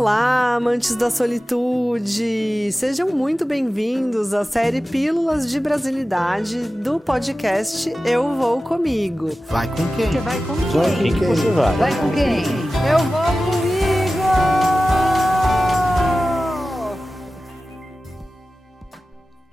Olá, amantes da solitude! Sejam muito bem-vindos à série Pílulas de Brasilidade do podcast Eu Vou Comigo. Vai com quem? Você vai com quem? Vai com quem você vai? Vai com quem? Eu vou comigo!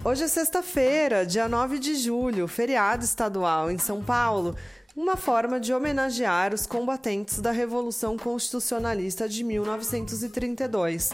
Hoje é sexta-feira, dia 9 de julho, feriado estadual em São Paulo uma forma de homenagear os combatentes da Revolução Constitucionalista de 1932,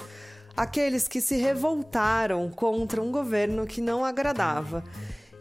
aqueles que se revoltaram contra um governo que não agradava.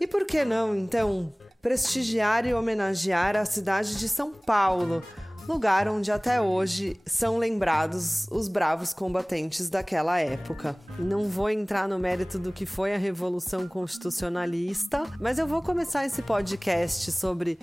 E por que não, então, prestigiar e homenagear a cidade de São Paulo? Lugar onde até hoje são lembrados os bravos combatentes daquela época. Não vou entrar no mérito do que foi a Revolução Constitucionalista, mas eu vou começar esse podcast sobre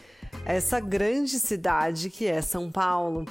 essa grande cidade que é São Paulo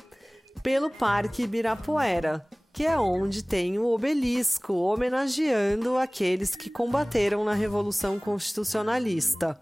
pelo Parque Ibirapuera, que é onde tem o obelisco homenageando aqueles que combateram na Revolução Constitucionalista.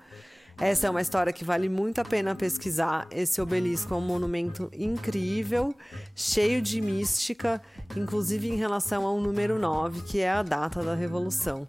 Essa é uma história que vale muito a pena pesquisar. Esse obelisco é um monumento incrível, cheio de mística, inclusive em relação ao número 9, que é a data da Revolução.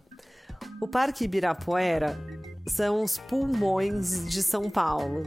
O Parque Ibirapuera são os pulmões de São Paulo,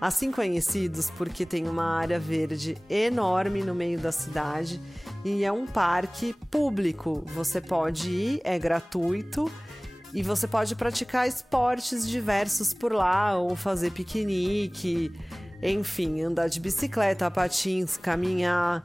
assim conhecidos porque tem uma área verde enorme no meio da cidade e é um parque público. Você pode ir, é gratuito e você pode praticar esportes diversos por lá, ou fazer piquenique, enfim, andar de bicicleta, patins, caminhar,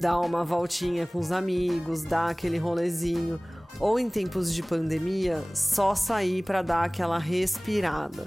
dar uma voltinha com os amigos, dar aquele rolezinho. Ou em tempos de pandemia, só sair para dar aquela respirada.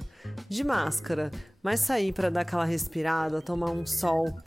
De máscara, mas sair para dar aquela respirada, tomar um sol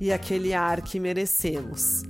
e aquele ar que merecemos.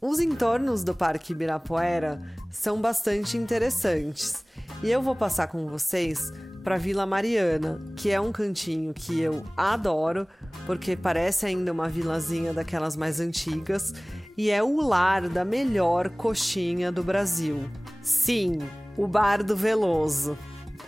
Os entornos do Parque Ibirapuera são bastante interessantes e eu vou passar com vocês para Vila Mariana, que é um cantinho que eu adoro, porque parece ainda uma vilazinha daquelas mais antigas e é o lar da melhor coxinha do Brasil. Sim, o Bar do Veloso.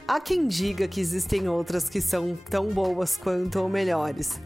Há quem diga que existem outras que são tão boas quanto ou melhores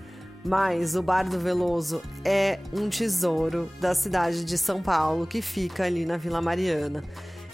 mas o Bar do Veloso é um tesouro da cidade de São Paulo que fica ali na Vila Mariana.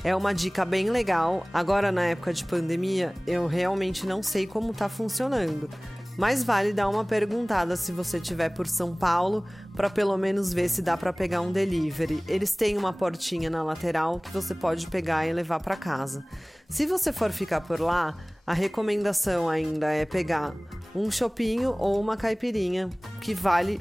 É uma dica bem legal. Agora, na época de pandemia, eu realmente não sei como tá funcionando. Mas vale dar uma perguntada se você estiver por São Paulo, para pelo menos ver se dá para pegar um delivery. Eles têm uma portinha na lateral que você pode pegar e levar para casa. Se você for ficar por lá, a recomendação ainda é pegar um chopinho ou uma caipirinha, que vale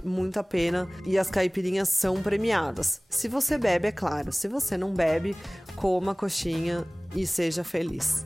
muito a pena e as caipirinhas são premiadas. Se você bebe, é claro. Se você não bebe, coma coxinha e seja feliz.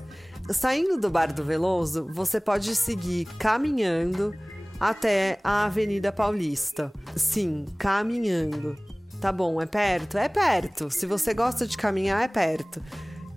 Saindo do Bar do Veloso, você pode seguir caminhando até a Avenida Paulista. Sim, caminhando. Tá bom, é perto? É perto. Se você gosta de caminhar, é perto.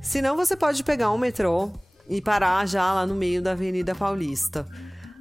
Se não, você pode pegar um metrô e parar já lá no meio da Avenida Paulista.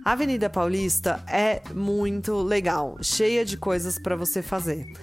A Avenida Paulista é muito legal, cheia de coisas para você fazer.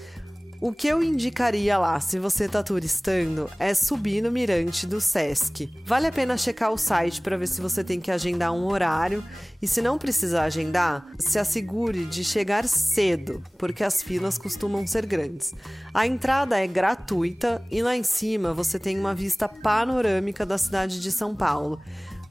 O que eu indicaria lá, se você tá turistando, é subir no mirante do Sesc. Vale a pena checar o site para ver se você tem que agendar um horário e se não precisar agendar, se assegure de chegar cedo, porque as filas costumam ser grandes. A entrada é gratuita e lá em cima você tem uma vista panorâmica da cidade de São Paulo.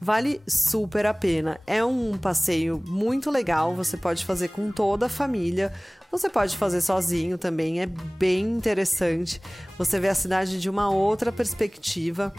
Vale super a pena. É um passeio muito legal, você pode fazer com toda a família. Você pode fazer sozinho também, é bem interessante. Você vê a cidade de uma outra perspectiva.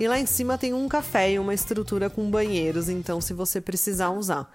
E lá em cima tem um café e uma estrutura com banheiros, então se você precisar usar.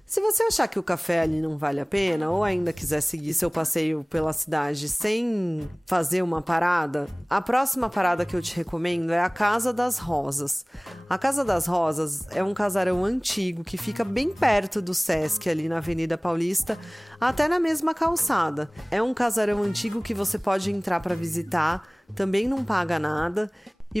Se você achar que o café ali não vale a pena, ou ainda quiser seguir seu passeio pela cidade sem fazer uma parada, a próxima parada que eu te recomendo é a Casa das Rosas. A Casa das Rosas é um casarão antigo que fica bem perto do Sesc, ali na Avenida Paulista, até na mesma calçada. É um casarão antigo que você pode entrar para visitar, também não paga nada. E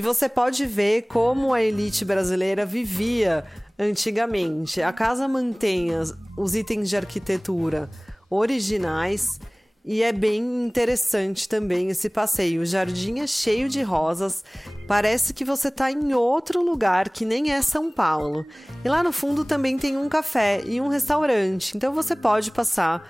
você pode ver como a elite brasileira vivia antigamente. A casa mantém os itens de arquitetura originais e é bem interessante também esse passeio. O jardim é cheio de rosas, parece que você está em outro lugar que nem é São Paulo. E lá no fundo também tem um café e um restaurante, então você pode passar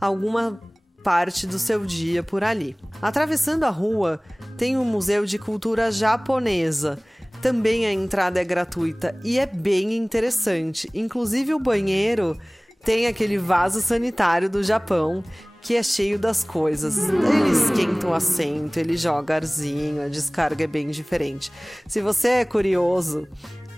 alguma parte do seu dia por ali. Atravessando a rua, tem o Museu de Cultura Japonesa. Também a entrada é gratuita e é bem interessante. Inclusive o banheiro tem aquele vaso sanitário do Japão que é cheio das coisas. Ele esquenta o assento, ele joga arzinho, a descarga é bem diferente. Se você é curioso,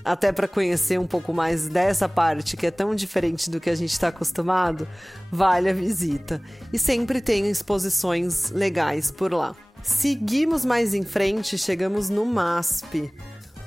até para conhecer um pouco mais dessa parte que é tão diferente do que a gente está acostumado, vale a visita. E sempre tem exposições legais por lá. Seguimos mais em frente, chegamos no MASP.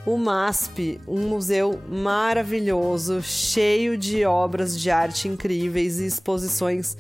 O MASP, um museu maravilhoso, cheio de obras de arte incríveis e exposições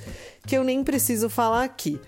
que eu nem preciso falar aqui.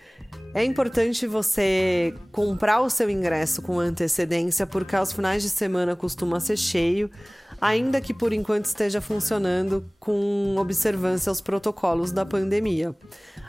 É importante você comprar o seu ingresso com antecedência, porque aos finais de semana costuma ser cheio, ainda que por enquanto esteja funcionando com observância aos protocolos da pandemia.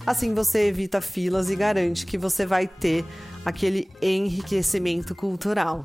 Assim você evita filas e garante que você vai ter aquele enriquecimento cultural.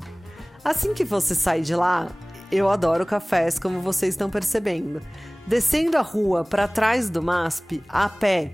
Assim que você sai de lá, eu adoro cafés, como vocês estão percebendo. Descendo a rua para trás do MASP, a pé,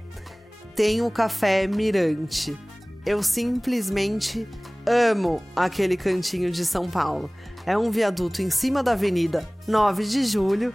tem o Café Mirante. Eu simplesmente amo aquele cantinho de São Paulo. É um viaduto em cima da Avenida 9 de Julho,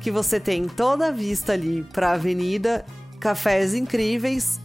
que você tem toda a vista ali para a avenida, cafés incríveis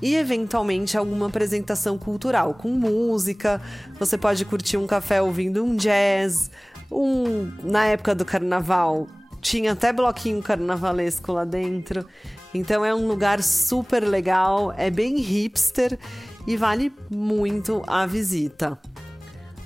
e eventualmente alguma apresentação cultural com música. Você pode curtir um café ouvindo um jazz, um na época do carnaval tinha até bloquinho carnavalesco lá dentro. Então é um lugar super legal, é bem hipster e vale muito a visita.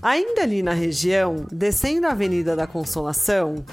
Ainda ali na região, descendo a Avenida da Consolação,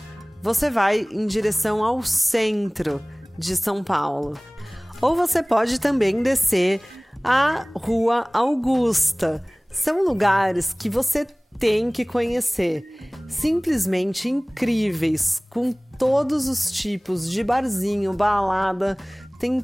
você vai em direção ao centro de São Paulo. Ou você pode também descer a Rua Augusta. São lugares que você tem que conhecer. Simplesmente incríveis, com todos os tipos de barzinho, balada, tem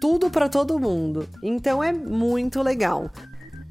tudo para todo mundo. Então é muito legal.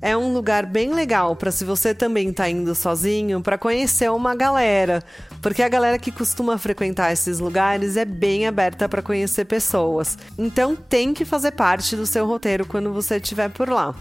É um lugar bem legal para se você também tá indo sozinho para conhecer uma galera, porque a galera que costuma frequentar esses lugares é bem aberta para conhecer pessoas. Então tem que fazer parte do seu roteiro quando você estiver por lá.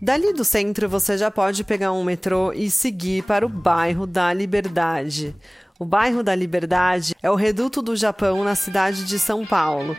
Dali do centro você já pode pegar um metrô e seguir para o bairro da Liberdade. O bairro da Liberdade é o reduto do Japão na cidade de São Paulo.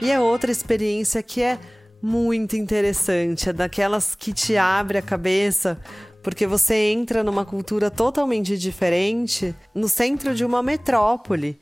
E é outra experiência que é muito interessante, é daquelas que te abre a cabeça, porque você entra numa cultura totalmente diferente no centro de uma metrópole.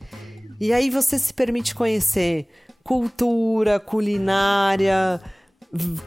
E aí você se permite conhecer cultura, culinária,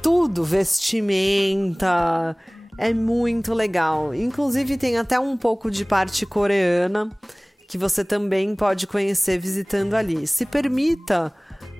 tudo, vestimenta. É muito legal. Inclusive tem até um pouco de parte coreana que você também pode conhecer visitando ali. Se permita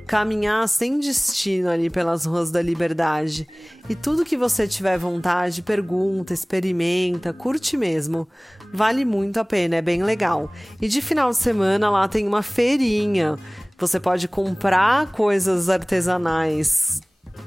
caminhar sem destino ali pelas ruas da liberdade. E tudo que você tiver vontade, pergunta, experimenta, curte mesmo. Vale muito a pena, é bem legal. E de final de semana lá tem uma feirinha. Você pode comprar coisas artesanais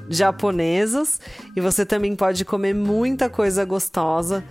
japonesas e você também pode comer muita coisa gostosa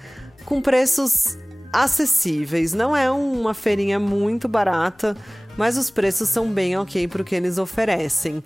com preços acessíveis. Não é uma feirinha muito barata, mas os preços são bem ok para o que eles oferecem.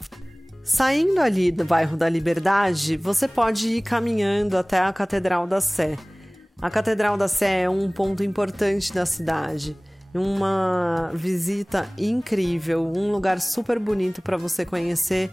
Saindo ali do bairro da Liberdade, você pode ir caminhando até a Catedral da Sé. A Catedral da Sé é um ponto importante da cidade. Uma visita incrível, um lugar super bonito para você conhecer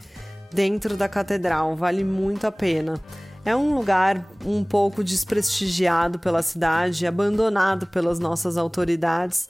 dentro da catedral, vale muito a pena. É um lugar um pouco desprestigiado pela cidade, abandonado pelas nossas autoridades,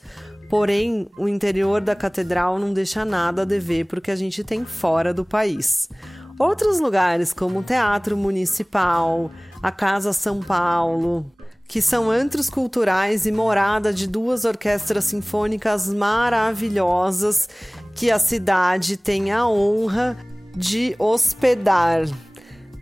porém o interior da catedral não deixa nada a dever porque a gente tem fora do país. Outros lugares, como o Teatro Municipal, a Casa São Paulo, que são antros culturais e morada de duas orquestras sinfônicas maravilhosas que a cidade tem a honra de hospedar.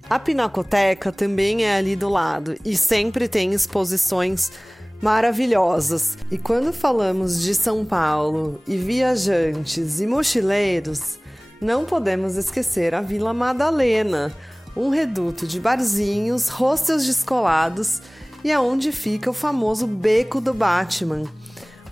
A Pinacoteca também é ali do lado e sempre tem exposições maravilhosas. E quando falamos de São Paulo e viajantes e mochileiros, não podemos esquecer a Vila Madalena, um reduto de barzinhos, hostels descolados e aonde fica o famoso Beco do Batman.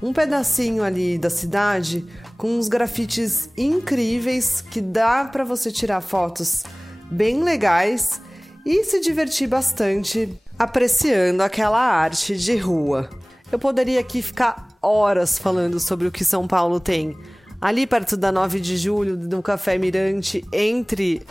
Um pedacinho ali da cidade com uns grafites incríveis que dá para você tirar fotos bem legais e se divertir bastante apreciando aquela arte de rua. Eu poderia aqui ficar horas falando sobre o que São Paulo tem. Ali perto da 9 de julho, no Café Mirante, entre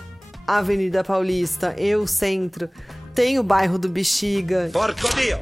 a Avenida Paulista e o centro, tem o bairro do Bexiga,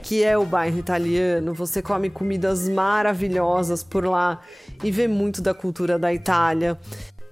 que é o bairro italiano. Você come comidas maravilhosas por lá e vê muito da cultura da Itália.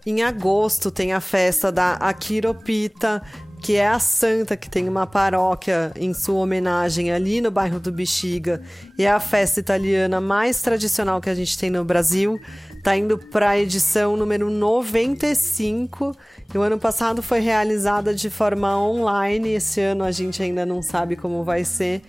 Em agosto tem a festa da Aquiropita, que é a santa que tem uma paróquia em sua homenagem ali no bairro do Bexiga. E é a festa italiana mais tradicional que a gente tem no Brasil. Tá indo para a edição número 95. E o ano passado foi realizada de forma online. Esse ano a gente ainda não sabe como vai ser.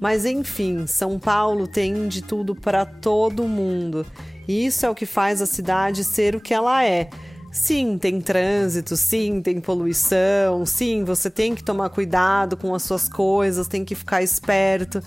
Mas enfim, São Paulo tem de tudo para todo mundo. E isso é o que faz a cidade ser o que ela é. Sim, tem trânsito, sim, tem poluição, sim, você tem que tomar cuidado com as suas coisas, tem que ficar esperto.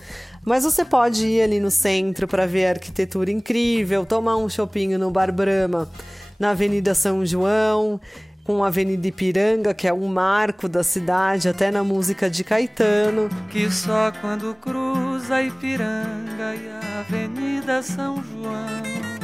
Mas você pode ir ali no centro para ver a arquitetura incrível, tomar um chopinho no Bar Brahma, na Avenida São João, com a Avenida Ipiranga, que é um marco da cidade, até na música de Caetano. Que só quando cruza Ipiranga e a Avenida São João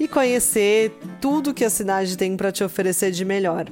e conhecer tudo que a cidade tem para te oferecer de melhor.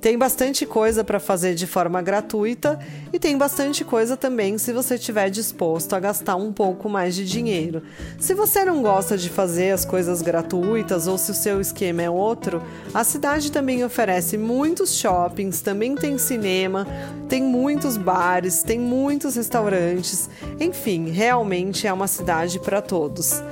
Tem bastante coisa para fazer de forma gratuita e tem bastante coisa também se você estiver disposto a gastar um pouco mais de dinheiro. Se você não gosta de fazer as coisas gratuitas ou se o seu esquema é outro, a cidade também oferece muitos shoppings, também tem cinema, tem muitos bares, tem muitos restaurantes, enfim, realmente é uma cidade para todos.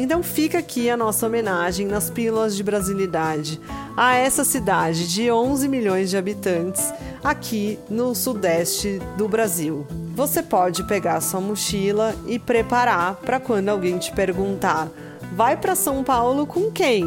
Então fica aqui a nossa homenagem nas pílulas de brasilidade a essa cidade de 11 milhões de habitantes aqui no sudeste do Brasil. Você pode pegar sua mochila e preparar para quando alguém te perguntar: "Vai para São Paulo com quem?"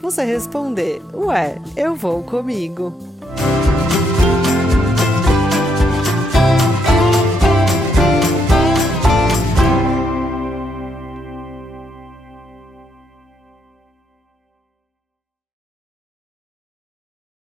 Você responder: "Ué, eu vou comigo."